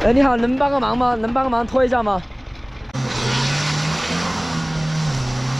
哎，你好，能帮个忙吗？能帮个忙拖一下吗？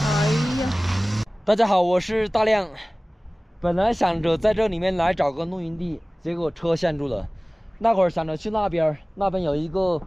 哎呀，大家好，我是大亮。本来想着在这里面来找个露营地，结果车陷住了。那会儿想着去那边，那边有一个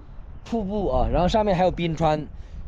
瀑布啊，然后上面还有冰川，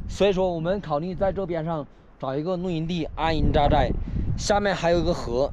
所以说我们考虑在这边上找一个露营地安营扎寨。下面还有一个河，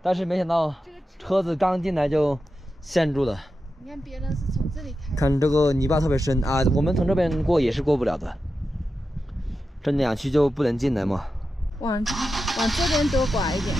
但是没想到车子刚进来就陷住了。你看别人是从这里开，看这个泥巴特别深啊，我们从这边过也是过不了的。这两区就不能进来嘛。往往这边多拐一点。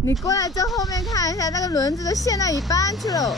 你过来这后面看一下，那个轮子都陷到一半去了。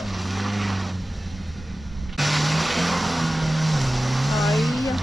哎呀！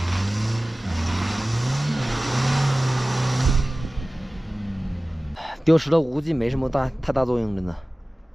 丢石头估计没什么大太大作用，真的。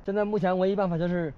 现在目前唯一办法就是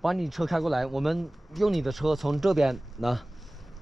把你车开过来，我们用你的车从这边呢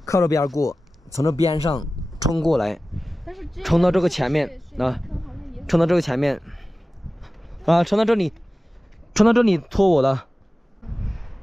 靠着边过，从这边上冲过来，冲到这个前面啊，冲到这个前面啊，冲到这里，冲到这里拖我了。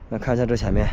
来看一下这前面，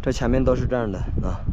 这前面都是这样的啊。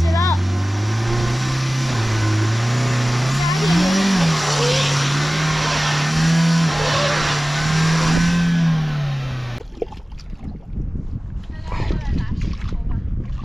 起了。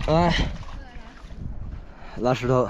哎，拉石头。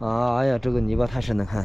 哎呀，这个泥巴太深了，看。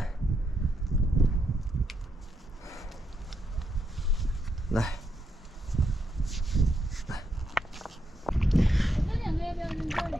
来。这两个要不要扔这里？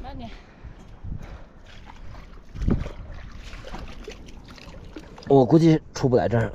慢点。我估计出不来这儿，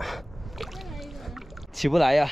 起不来呀。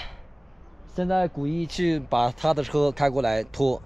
现在古一去把他的车开过来拖，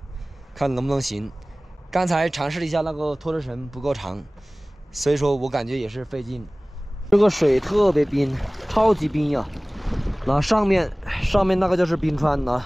看能不能行。刚才尝试了一下那个拖车绳不够长，所以说我感觉也是费劲。这个水特别冰，超级冰呀！那上面上面那个就是冰川呢，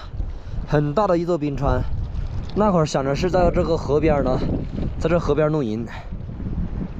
很大的一座冰川。那会儿想着是在这个河边呢，在这河边露营，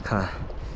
看。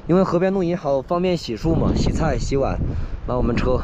因为河边露营好方便洗漱嘛，洗菜、洗碗。拿我们车，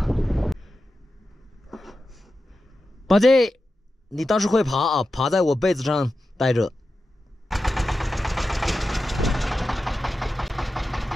宝贝，你倒是会爬啊，爬在我被子上待着。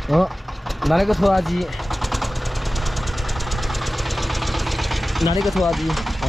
哦，拿了个拖拉机，拿了个拖拉机，好。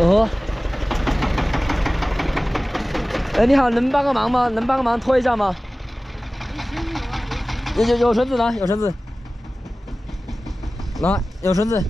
哦，哎，你好，能帮个忙吗？能帮个忙拖一下吗？有有有绳子来，有绳子，来有绳子。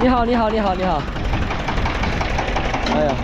你好，你好，你好，你好。哎呀，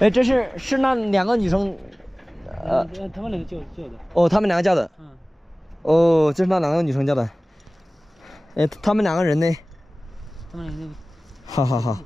哎，这是是那两个女生，呃，他们两个叫叫的。哦，他们两个叫的。嗯。哦，就是那两个女生叫的。哎，他们两个人呢？他们两个。好好好。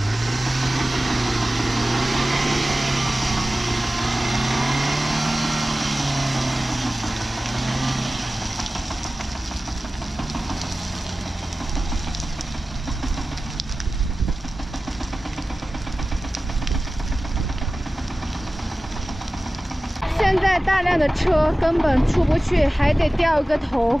现在大量的车根本出不去，还得掉个头，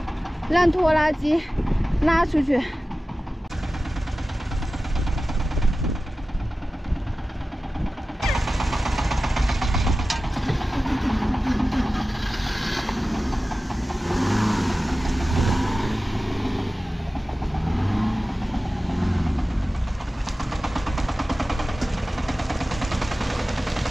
让拖拉机拉出去。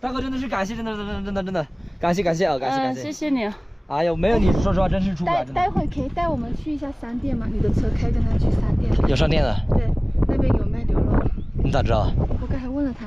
大哥真的是感谢，真的真的真的真的感谢感谢啊，感谢感谢，谢谢你。哎呦，没有你，说实话真是出不来。待待会可以带我们去一下商店吗？你的车开跟他去商店。有商店的。对，那边有卖牛肉。你咋知道？我刚才问了他，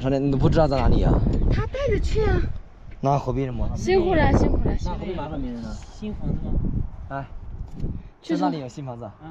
商店，你都不知道在哪里啊？他带着去啊。那何必呢嘛？辛苦了，辛苦了，辛那不是马上没人了？新房子吗？哎，就就是那里有新房子，嗯。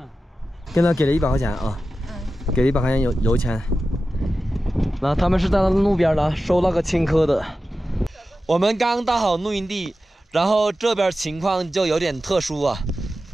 跟他给了一百块钱啊，嗯，给了一百块钱油油钱。然后他们是在那路边呢收那个青稞的。我们刚到好露营地，然后这边情况就有点特殊啊。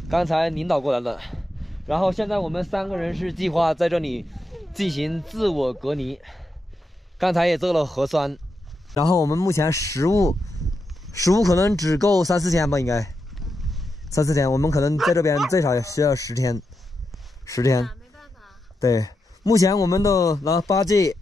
刚才领导过来了，然后现在我们三个人是计划在这里进行自我隔离。刚才也做了核酸，然后我们目前食物，食物可能只够三四天吧，应该三四天。我们可能在这边最少需要十天，十天。没办法。对，目前我们的那八戒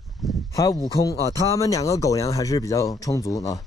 还有悟空啊，他们两个狗粮还是比较充足啊。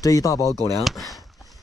这一大包狗粮，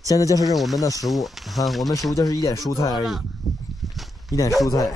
现在就是我们的食物。看，我们食物就是一点蔬菜而已，一点蔬菜。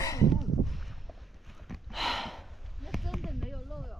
那真的没有肉哟，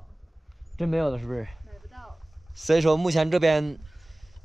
真没有了，是不是？买不到。所以说，目前这边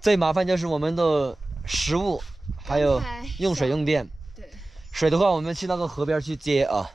最麻烦就是我们的食物，还有用水用电。对，水的话，我们去那个河边去接啊。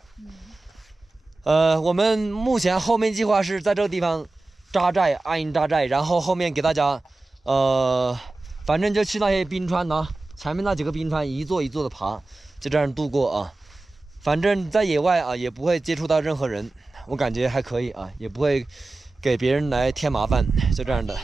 呃，我们目前后面计划是在这个地方扎寨，安营扎寨，然后后面给大家，呃，反正就去那些冰川呢，前面那几个冰川一座一座的爬，就这样度过啊。反正在野外啊，也不会接触到任何人，我感觉还可以啊，也不会给别人来添麻烦，就这样的。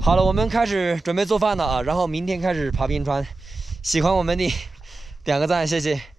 好了，我们开始准备做饭了啊，然后明天开始爬冰川。喜欢我们的，点个赞，谢谢。